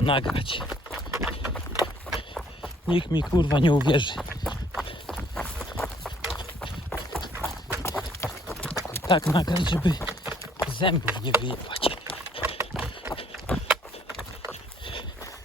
nagrać. Nikt mi kurwa nie uwierzy. Tak nagrać, żeby zębów nie wyjebać.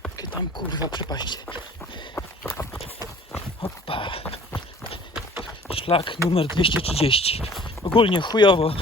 Jakie tam kurwa przepaście. Hoppa. Szlak numer 230. Ogólnie chujowo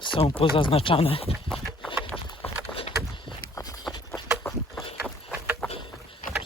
są pozaznaczane.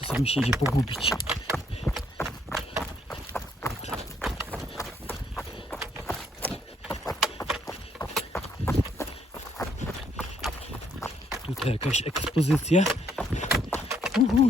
Czasami się idzie pogubić. Tutaj jakaś ekspozycja. Uhu.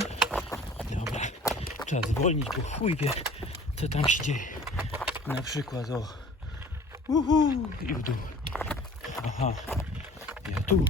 Dobra, trzeba zwolnić, bo chuj wie, co tam się dzieje. Na przykład o. Uhu. I w dół. Aha. Ja tu.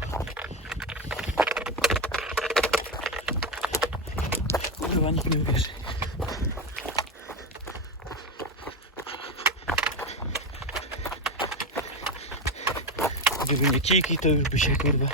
Kurwa nikt nie uwierzy. Gdyby nie kiki, to już by się kurwa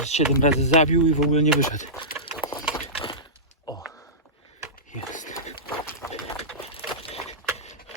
już 7 razy zabił i w ogóle nie wyszedł. O, jest.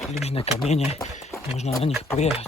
Luźne kamienie, można na nich pojechać.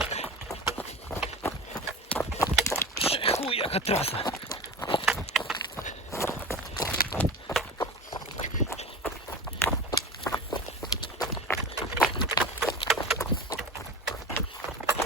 Chuj, jaka trasa.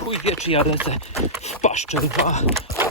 Chuj wie, czy ja lecę w paszczę dwa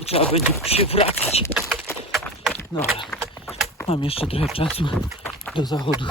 i trzeba będzie przywracać. Dobra, mam jeszcze trochę czasu do zachodu.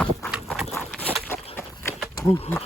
Uhu.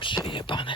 Przejebane.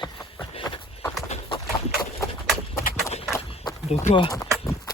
Dookoła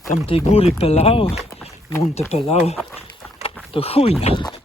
tamtej góry Pelao, Monte Pelao, to chujnia.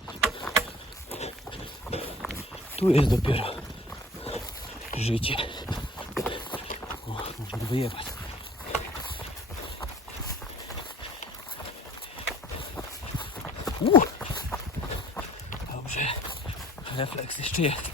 Tu jest dopiero życie. O, można wyjebać. Dobrze. Refleks jeszcze jest.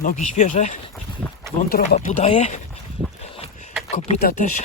Nogi świeże. Wątroba podaje. Kopyta też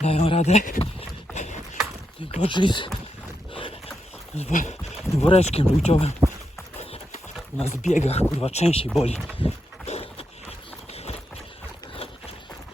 dają radę. Tylko z, z wo- woreczkiem ludziowym na zbiegach kurwa częściej boli.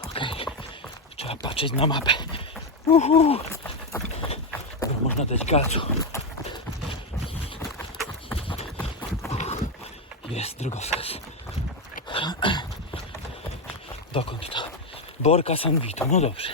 Okej. Trzeba patrzeć na mapę. Uhu. Można dać gazu. Jest drogowskaz. Dokąd to? Borka San Vito. No dobrze.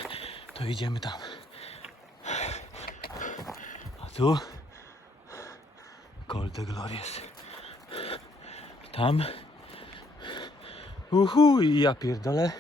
To idziemy tam. A tu? Col de Glorias. Tam. Uhu, i ja pierdolę.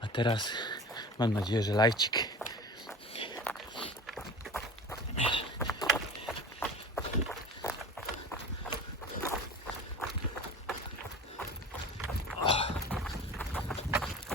A teraz mam nadzieję, że lajcik.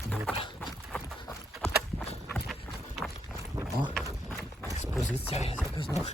Dobra. O, ekspozycja jest jakaś znów.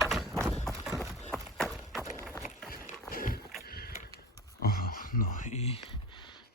Oho, no i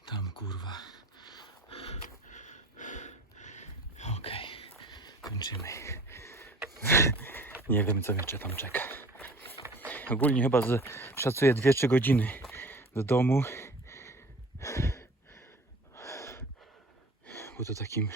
tam kurwa. Okej, kończymy. Nie wiem co mnie jeszcze tam czeka. Ogólnie chyba z, szacuję 2-3 godziny do domu. Bo to takim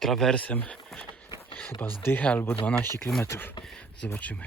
trawersem chyba zdycha albo 12 km. Zobaczymy.